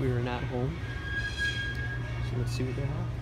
we were not home. So let's see what they have.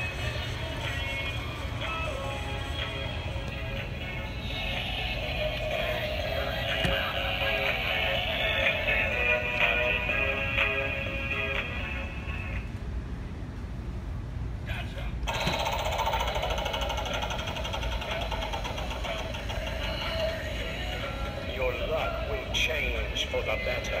Your luck will change for the better.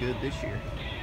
good this year.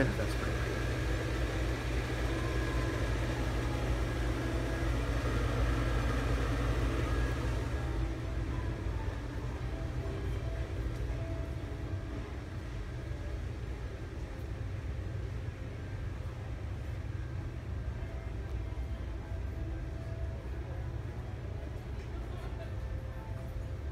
Yeah, that's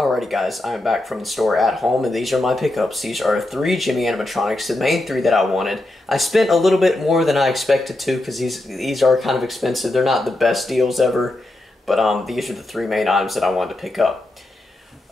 Alrighty guys, I'm back from the store at home and these are my pickups. These are three Gemmy animatronics, the main three that I wanted. I spent a little bit more than I expected to because these these are kind of expensive. They're not the best deals ever, but um, these are the three main items that I wanted to pick up.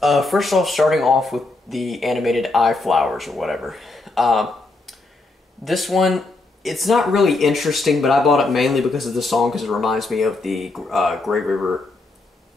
Uh, first off, starting off with the animated eye flowers or whatever. Um, this one, it's not really interesting, but I bought it mainly because of the song because it reminds me of the uh, River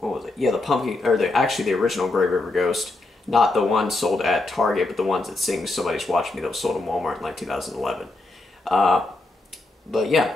what was it? Yeah, the pumpkin, or the actually the original Grey River Ghost, not the one sold at Target, but the ones that sings "Somebody's Watching Me" that was sold in Walmart in like 2011. Uh, but yeah,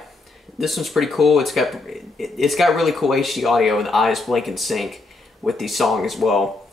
this one's pretty cool. It's got it, it's got really cool HD audio, and the eyes blink and sync with the song as well,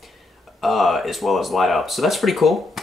uh, as well as light up. So that's pretty cool.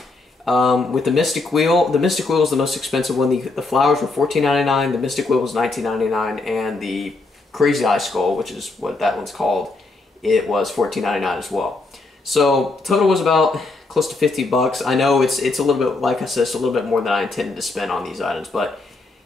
Um, with the Mystic Wheel, the Mystic Wheel is the most expensive one. The, the flowers were $14.99, the Mystic Wheel was $19.99, and the Crazy Eye Skull, which is what that one's called, it was $14.99 as well. So total was about close to 50 bucks. I know it's it's a little bit, like I said, it's a little bit more than I intended to spend on these items, but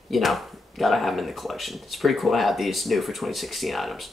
you know, gotta have them in the collection. It's pretty cool to have these new for 2016 items.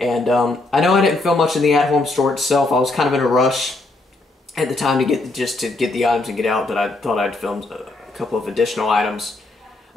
And um, I know I didn't film much in the at-home store itself. I was kind of in a rush at the time to get just to get the items and get out, but I thought I'd film a couple of additional items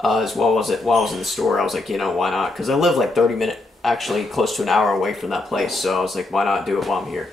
uh, as well as it while I was in the store. I was like, you know, why not? Because I live like 30 minute, actually close to an hour away from that place, so I was like, why not do it while I'm here?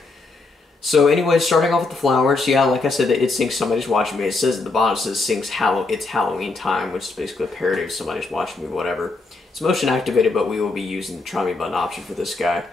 So, anyway, starting off with the flowers, yeah, like I said, it thinks somebody's watching me. It says at the bottom, it says sings it's Halloween time, which is basically a parody of somebody's watching me, whatever. It's motion activated, but we will be using the try me button option for this guy.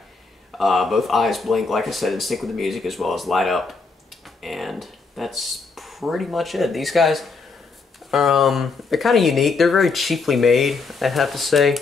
Uh, both eyes blink, like I said, in sync with the music as well as light up. And that's pretty much it. These guys, um, they're kind of unique. They're very cheaply made, I have to say.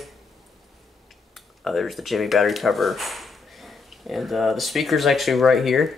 Uh, there's the Gemmy battery cover. And uh, the speaker's actually right here.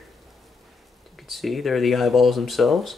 You can see, they're the eyeballs themselves.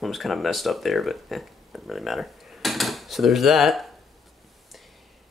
One was kind of messed up there, but eh, doesn't really matter. So there's that.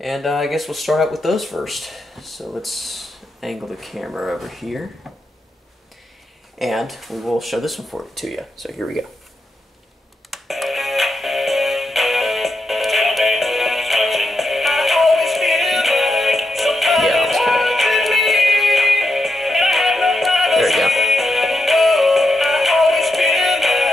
And uh, I guess we'll start out with those first. So let's angle the camera over here. And we will show this one for to you. So here we go.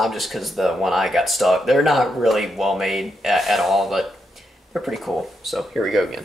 Time just because the one I got stuck. They're not really well made at, at all, but they're pretty cool. So here we go again.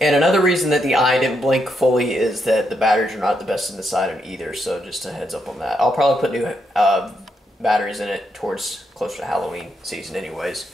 And another reason that the eye didn't blink fully is that the batteries are not the best in the side of either. So just a heads up on that. I'll probably put new uh, batteries in it towards closer to Halloween season, anyways.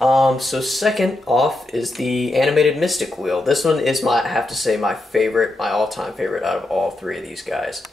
Um, so second off is the animated Mystic Wheel. This one is my, I have to say, my favorite, my all-time favorite out of all three of these guys.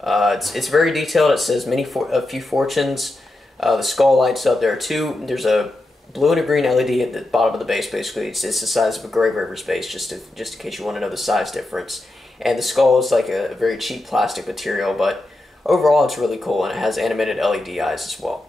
Uh, it's, it's very detailed. It says many for, a few fortunes. Uh, the skull lights up. There are two. There's a blue and a green LED at the bottom of the base. Basically, it's, it's the size of a Grave River's base, just to, just in case you want to know the size difference. And the skull is like a very cheap plastic material, but overall it's really cool, and it has animated LED eyes as well.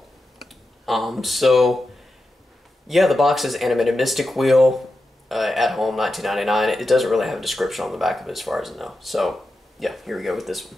Um, so yeah, the box is animated Mystic Wheel uh, at home, 1999. It doesn't really have a description on the back of it as far as I know. So yeah, here we go with this one.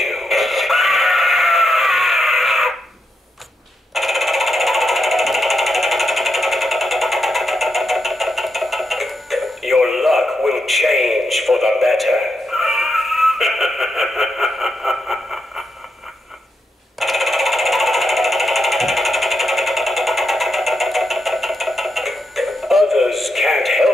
You.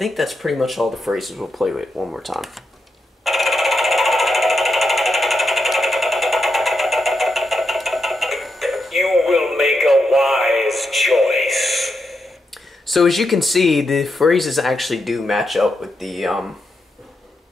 Think that's pretty much all the phrases. We'll play it one more time. You will make a wise choice. So as you can see, the phrases actually do match up with the um,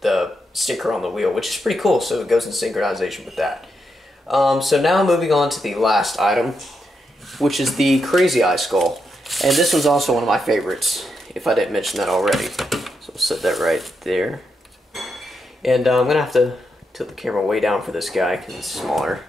the sticker on the wheel, which is pretty cool. So it goes in synchronization with that. Um, so now moving on to the last item, which is the Crazy Eye Skull. And this one's also one of my favorites, if I didn't mention that already. So we'll set that right there. And uh, I'm going to have to tilt the camera way down for this guy because it's smaller.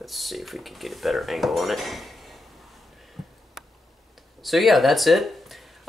Let's see if we can get a better angle on it. So yeah, that's it.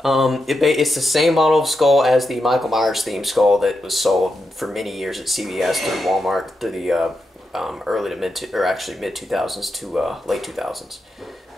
Um, it it's the same model of skull as the Michael Myers theme skull that was sold for many years at CVS through Walmart through the uh, um, early to mid to, or actually mid 2000s to uh, late 2000s.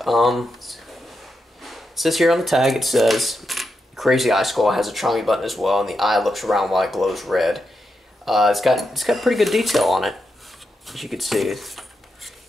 Um, says here on the tag it says Crazy Eye Skull has a charming button as well, and the eye looks around while it glows red. Uh, it's got it's got pretty good detail on it, as you can see.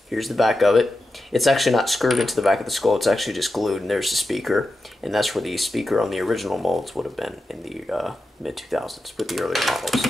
Here's the back of it. It's actually not screwed into the back of the skull. It's actually just glued, and there's the speaker, and that's where the speaker on the original molds would have been in the uh, mid 2000s with the earlier models.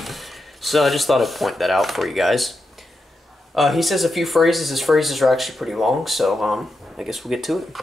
So I just thought I'd point that out for you guys. Uh, he says a few phrases. His phrases are actually pretty long, so um, I guess we'll get to it.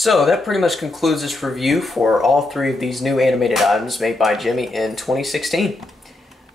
So that pretty much concludes this review for all three of these new animated items made by Gemmy in 2016.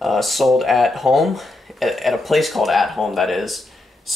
Uh, sold at home, at, at, a place called At Home, that is.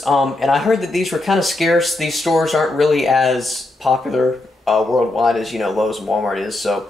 Um, and I heard that these were kind of scarce. These stores aren't really as popular uh, worldwide as, you know, Lowe's and Walmart is. So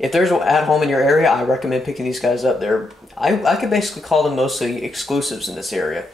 if there's At Home in your area, I recommend picking these guys up. They're, I, I could basically call them mostly exclusives in this area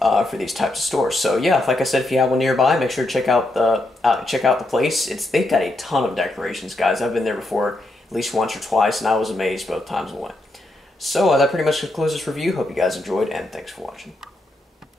uh, for these types of stores. So yeah, like I said, if you have one nearby, make sure to check out the uh, check out the place. It's they've got a ton of decorations, guys. I've been there before at least once or twice, and I was amazed both times I went. So uh, that pretty much concludes this review. Hope you guys enjoyed, and thanks for watching.